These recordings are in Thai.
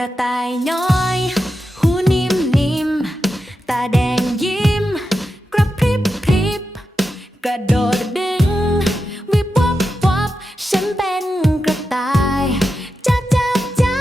ระต่ายน้อย หูนิ่มนิ่มตาแดงยิ้ม กระพริบพริบกระโดดดึง วิบวับวับฉันเป็นกระต่ายจับจับจั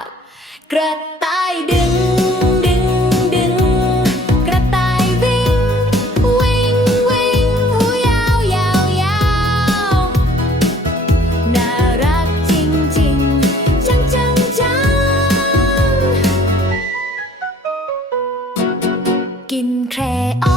บกระ กินแครออ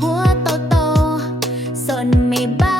หัวโตโตสนไม่เบา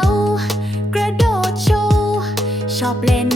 กระโดดโชว์ ชอบเล่น